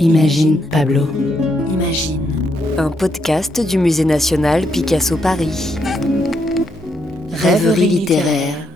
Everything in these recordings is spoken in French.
Imagine Pablo. Imagine. Un podcast du Musée national Picasso Paris. Rêverie littéraire.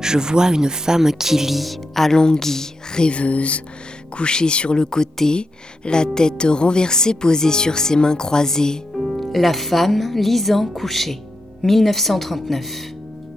Je vois une femme qui lit, alanguie, rêveuse, couchée sur le côté, la tête renversée posée sur ses mains croisées. La femme lisant couchée. 1939.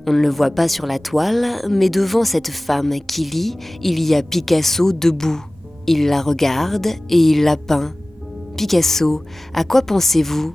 On ne le voit pas sur la toile, mais devant cette femme qui lit, il y a Picasso debout. Il la regarde et il la peint. Picasso, à quoi pensez-vous?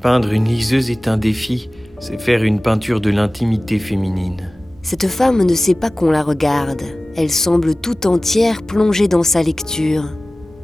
Peindre une liseuse est un défi, c'est faire une peinture de l'intimité féminine. Cette femme ne sait pas qu'on la regarde. Elle semble tout entière plongée dans sa lecture.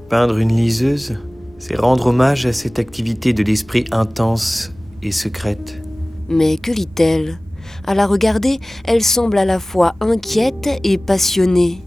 Peindre une liseuse, c'est rendre hommage à cette activité de l'esprit intense et secrète. Mais que lit-elle? À la regarder, elle semble à la fois inquiète et passionnée.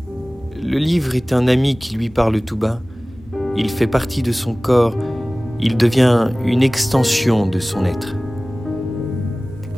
Le livre est un ami qui lui parle tout bas. Il fait partie de son corps. Il devient une extension de son être.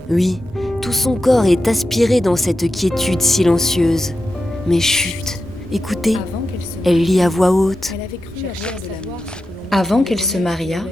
Oui, tout son corps est aspiré dans cette quiétude silencieuse. Mais chut, écoutez, elle lit à voix haute. Avant qu'elle se mariât,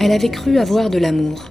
elle avait cru avoir de l'amour.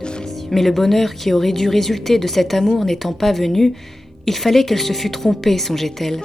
Mais le bonheur qui aurait dû résulter de cet amour n'étant pas venu, il fallait qu'elle se fût trompée, songeait-elle.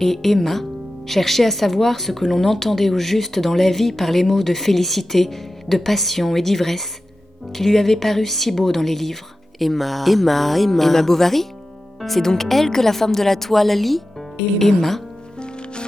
Et Emma cherchait à savoir ce que l'on entendait au juste dans la vie par les mots de félicité, de passion et d'ivresse, qui lui avaient paru si beaux dans les livres. Emma, Emma, Emma. Emma Bovary? C'est donc elle que la femme de la toile lit? Emma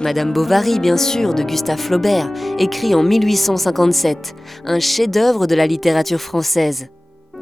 Madame Bovary, bien sûr, de Gustave Flaubert, écrit en 1857, un chef-d'œuvre de la littérature française.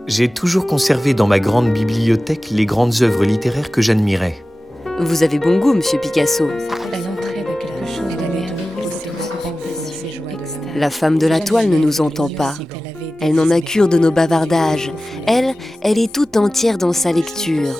J'ai toujours conservé dans ma grande bibliothèque les grandes œuvres littéraires que j'admirais. Vous avez bon goût, monsieur Picasso. La femme de la toile ne nous entend pas. Elle n'en a cure de nos bavardages. Elle, elle est tout entière dans sa lecture.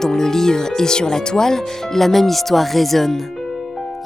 Dans le livre et sur la toile, la même histoire résonne.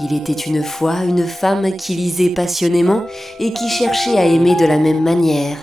Il était une fois une femme qui lisait passionnément et qui cherchait à aimer de la même manière.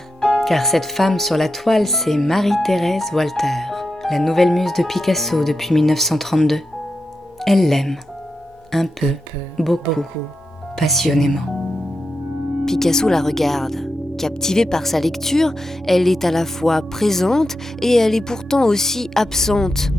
Car cette femme sur la toile, c'est Marie-Thérèse Walter, la nouvelle muse de Picasso depuis 1932. Elle l'aime, un peu, beaucoup, passionnément. Picasso la regarde. Captivée par sa lecture, elle est à la fois présente et elle est pourtant aussi absente.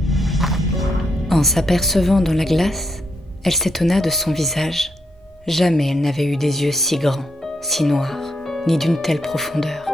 En s'apercevant dans la glace, elle s'étonna de son visage. Jamais elle n'avait eu des yeux si grands, si noirs, ni d'une telle profondeur.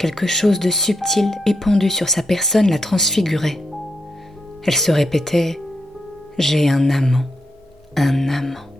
Quelque chose de subtil épandu sur sa personne la transfigurait. Elle se répétait J'ai un amant, un amant.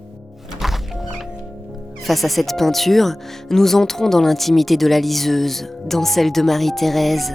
Face à cette peinture, nous entrons dans l'intimité de la liseuse, dans celle de Marie-Thérèse.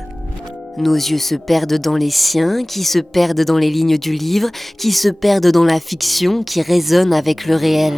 Nos yeux se perdent dans les siens, qui se perdent dans les lignes du livre, qui se perdent dans la fiction qui résonne avec le réel.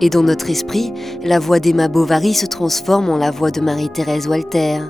Et dans notre esprit, la voix d'Emma Bovary se transforme en la voix de Marie-Thérèse Walter.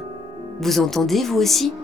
Vous entendez, vous aussi?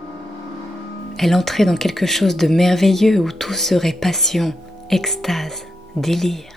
Elle entrait dans quelque chose de merveilleux où tout serait passion, extase, délire.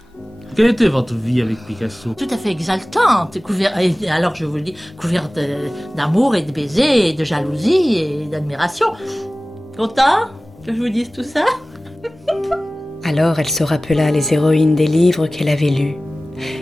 Quelle était votre vie avec Picasso? Tout à fait exaltante, couvert, et alors je vous le dis, couverte d'amour et de baisers, et de jalousie et d'admiration. Content que je vous dise tout ça? Alors elle se rappela les héroïnes des livres qu'elle avait lus,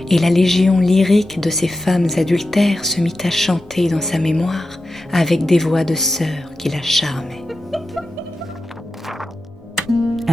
et la légion lyrique de ces femmes adultères se mit à chanter dans sa mémoire avec des voix de sœurs qui la charmaient.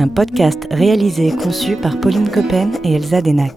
Un podcast réalisé et conçu par Pauline Coppen et Elsa Denac.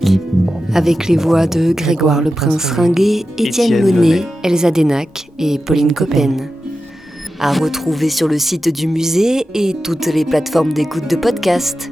Avec les voix de Grégoire le Prince Ringuet, Étienne Monet, Elsa Denac et Pauline Coppen. À retrouver sur le site du musée et toutes les plateformes d'écoute de podcast.